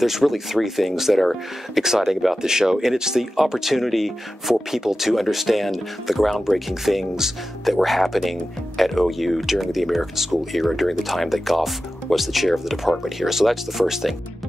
There's really three things that are exciting about the show, and it's the opportunity for people to understand the groundbreaking things that were happening at OU during the American School era, during the time that Goff was the chair of the department here. So that's the first thing.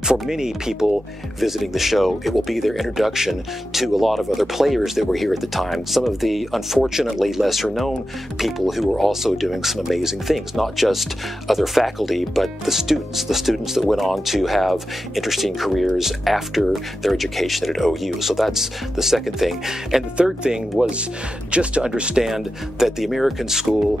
For many people visiting the show, it will be their introduction to a lot of other players that were here at the time. Some of the unfortunately lesser known people who were also doing some amazing things, not just other faculty, but the students, the students that went on to have interesting careers after their education at OU. So that's the second thing. And the third thing was just to understand that the American school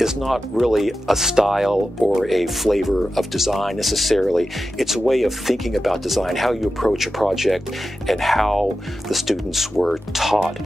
is not really a style or a flavor of design necessarily. It's a way of thinking thinking about design, how you approach a project, and how the students were taught.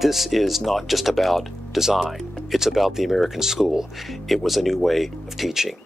This is not just about design, it's about the American school. It was a new way of teaching.